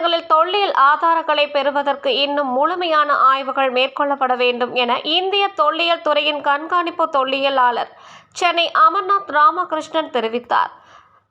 ஆதாரங்களை பெறுவதற்கு இன்னும் முழுமையான ஆய்வுகள் மேற்கொள்ளப்பட வேண்டும் என இந்திய தொல்லியல் துறையின் கண்காணிப்பு தொல்லியலாளர் சென்னை அமர்நாத் ராமகிருஷ்ணன் தெரிவித்தார்.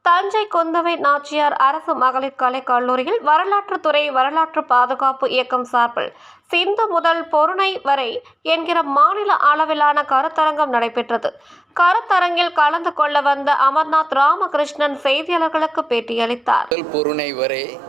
தஞ்சை குந்தவை நாச்சியார் அரசு மகளிர் கலைக் கல்லூரியில் வரலாற்றுத்துறை வரலாற்று பாதுகாப்பு இயக்கம் சார்பில் சிந்து முதல் பொருணை வரை என்கிற மாநில அளவிலான கருத்தரங்கம் நடைபெற்றது. கருத்தரங்கில் கலந்து கொள்ள வந்த அமர்நாத் ராமகிருஷ்ணன் செய்தியாளர்களுக்கு பேட்டியளித்தார். பொருணை வரை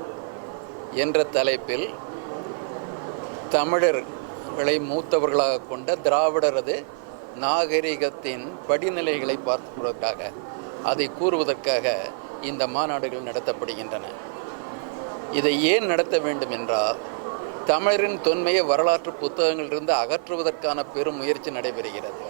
என்ற தலைப்பில் தமிழர்களை மூத்தவர்களாக கொண்ட திராவிடரது நாகரிகத்தின் படிநிலைகளை பார்ப்பதற்காக அதை கூறுவதற்காக இந்த மாநாடுகள் நடத்தப்படுகின்றன. இதை ஏன் நடத்த வேண்டும் என்றால் தமிழரின் தொன்மையை வரலாற்று புத்தகங்களிலிருந்து அகற்றுவதற்கான பெரும் முயற்சி நடைபெறுகிறது.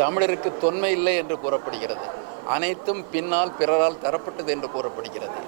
தமிழருக்கு தொன்மை இல்லை என்று கூறப்படுகிறது. அனைத்தும் பின்னால் பிறரால் தரப்பட்டது என்று கூறப்படுகிறது.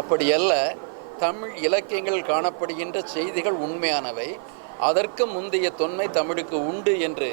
அப்படியல்ல தமிழ் இலக்கியங்களில் காணப்படுகின்ற செய்திகள் உண்மையானவை. அதற்கு முந்தைய தொன்மை தமிழுக்கு உண்டு என்று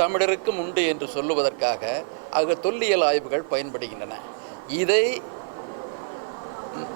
தமிழருக்கும் உண்டு என்று சொல்லுவதற்காக ஆக தொல்லியல் ஆய்வுகள் பயன்படுகின்றன. இதை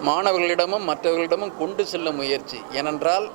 மாணவர்களிடமும் மற்றவர்களிடமும் கொண்டு செல்லும் முயற்சி. ஏனென்றால்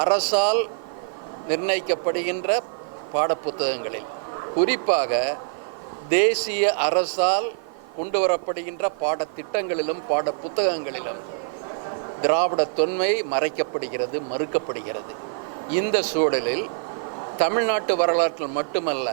அரசால் நிர்ணயிக்கப்படுகின்ற பாடப்புத்தகங்களில் குறிப்பாக தேசிய அரசால் கொண்டு வரப்படுகின்ற பாடத்திட்டங்களிலும் பாட புத்தகங்களிலும் திராவிட தொன்மை மறைக்கப்படுகிறது மறுக்கப்படுகிறது. இந்த சூழலில் தமிழ்நாட்டு வரலாற்றில் மட்டுமல்ல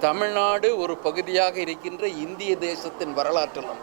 தமிழ்நாடு ஒரு பகுதியாக இருக்கின்ற இந்திய தேசத்தின் வரலாற்றிலும்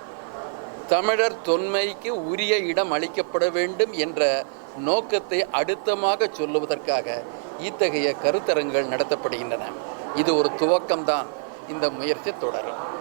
தமிழர் தொன்மைக்கு உரிய இடம் அளிக்கப்பட வேண்டும் என்ற நோக்கத்தை அடுத்தமாக சொல்லுவதற்காக இத்தகைய கருத்தரங்குகள் நடத்தப்படுகின்றன. இது ஒரு துவக்கம்தான். இந்த முயற்சி தொடரும்.